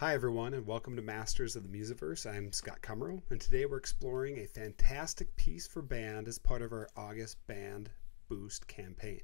Hi, everyone, and welcome to Masters of the Musiverse. I'm Scott Kummrow, and today we're exploring a fantastic piece for band as part of our August Band Boost campaign.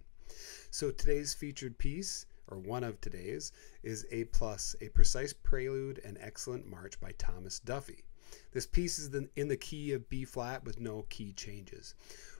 So, today's featured piece, or one of today's, is A Plus, a precise prelude and excellent march by Thomas Duffy. This piece is in the key of B flat with no key changes.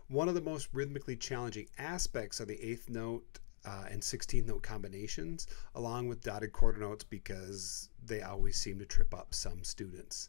One of the most rhythmically challenging aspects of the eighth note uh, and 16th note combinations, along with dotted quarter notes because they always seem to trip up some students.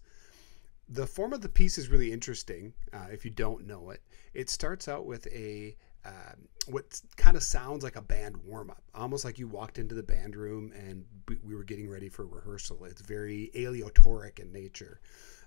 The form of the piece is really interesting uh, if you don't know it. It starts out with a uh, what kind of sounds like a band warm up, almost like you walked into the band room and we were getting ready for rehearsal. It's very aleatoric in nature.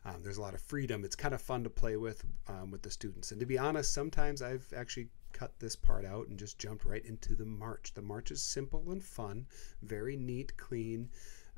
Um, there's a lot of freedom. It's kind of fun to play with um, with the students. And to be honest, sometimes I've actually cut this part out and just jumped right into the march. The march is simple and fun, very neat, clean,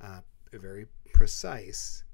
uh, very precise.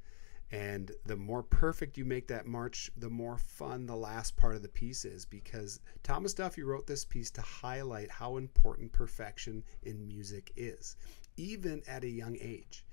And the more perfect you make that march, the more fun the last part of the piece is because Thomas Duffy wrote this piece to highlight how important perfection in music is, even at a young age.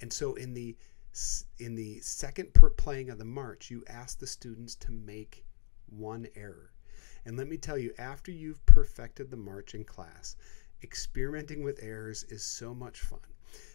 And so in the in the second playing of the march, you ask the students to make one error. And let me tell you, after you've perfected the march in class, experimenting with errors is so much fun.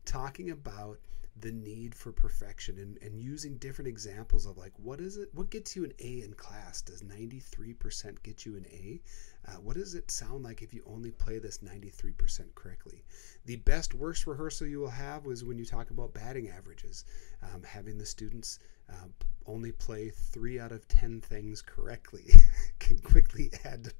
Talking about the need for perfection and, and using different examples of like what is it what gets you an a in class? Does 93% get you an a? Uh, what does it sound like if you only play this 93% correctly? The best worst rehearsal you will have was when you talk about batting averages. Um, having the students uh, only play three out of ten things correctly can quickly add to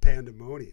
pandemonium.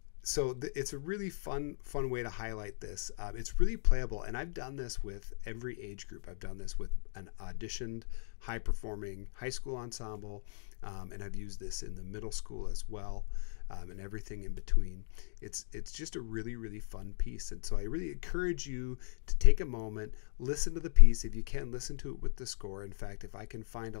So th- it's a really fun fun way to highlight this. Um, it's really playable and i've done this with every age group. I've done this with an auditioned high performing high school ensemble um, and i've used this in the middle school as well um, and everything in between it's it's just a really really fun piece and so i really encourage you to take a moment listen to the piece if you can listen to it with the score in fact if i can find a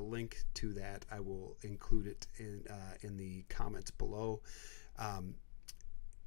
link to that i will include it in uh, in the comments below um,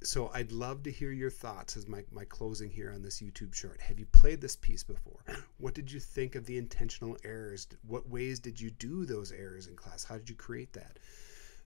so I'd love to hear your thoughts as my, my closing here on this YouTube short. Have you played this piece before? What did you think of the intentional errors? What ways did you do those errors in class? How did you create that?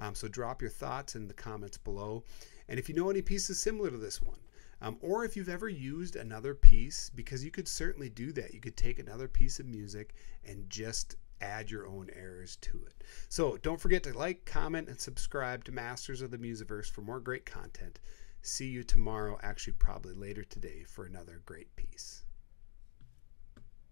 Um, so drop your thoughts in the comments below. And if you know any pieces similar to this one, um, or if you've ever used another piece, because you could certainly do that. You could take another piece of music and just add your own errors to it. So don't forget to like, comment, and subscribe to Masters of the Musiverse for more great content. See you tomorrow, actually, probably later today, for another great piece.